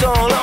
solo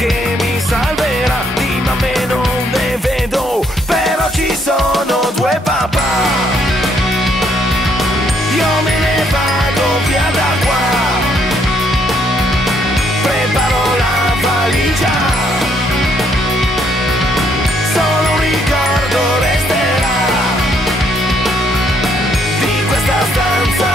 coppia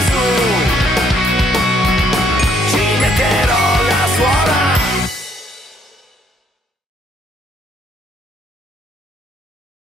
Jesus.